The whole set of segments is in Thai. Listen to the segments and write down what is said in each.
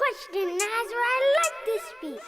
Question Nazar, I like this beat.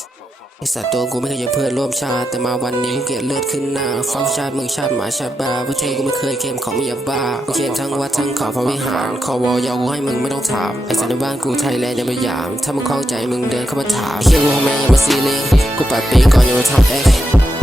ไอสัตว์ตัวกูไม่เคยเพื่อนร่วมชาติแต่มาวันนี้กูเกลียดเลือดขึ้นหน้าฟ้าชาติมึงชาติหมาชาบาประเทศกูไม่เคยเข้มของม่ยาบ้ากูเขียนทั้งวัดทั้งเขอพระวิหารขอวอยาวกูให้มึงไม่ต้องถามไอสัตว์ในบ้านกูไทยแลนด์ยังไม่หยาม ถ้ามึงคล้องใจมึงเดินเข้ามาถามเฮียกูแม่ยังมาซีเรียงกูปัดปีก่อนอย่ามาทำเอ็ก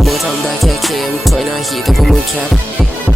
มึงทำได้แค่เค็มถอยหน้าหีแต่พวกมึงแคป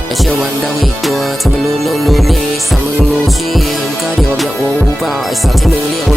ไอเชื่อวันดาวอีกตัวทำไมรู้โน่นรู้นี่สามมึงรู้ขี้มึงก็เดี๋ยวอย่างโอ้หูเปล่าไอสัตว์ที่มึงเรียก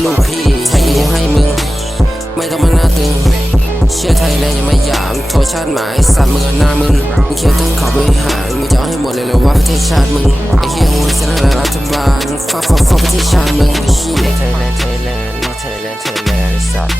อไทยแลนด์ยังไม่หยามโทษชาติหมายสัตว์มึงเอหน้ามึงมึงเขียวตั้งเขาบริหารมึงจะเอาให้หมดเลยเหรอว่าประเทศชาติมึงไอเฮียโอ้ยเสนอรัฐบาลฟ้าฟ้าฟ้าประเทศชาติมึงเฮียไทยแลนด์ไทยแลนด์นี่ไทยแลนด์ไทยแลนด์ไอสัตว์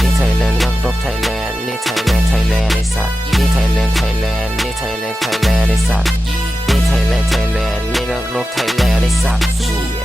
นี่ไทยแลนด์นักรบไทยแลนด์นี่ไทยแลนด์ไทยแลนด์ไอสัตว์นี่ไทยแลนด์ไทยแลนด์นี่ไทยแลนด์ไทยแลนด์ไอสัตว์นี่ไทยแลนด์ไทยแลนด์นี่นักรบไทยแลนด์ไอ้สัตว์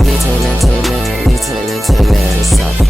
นี่ไทยแลนด์ไทยแลนด์นี่ไทยแลนด์ไทยแลนด์ไอ้สัตว์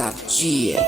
ด์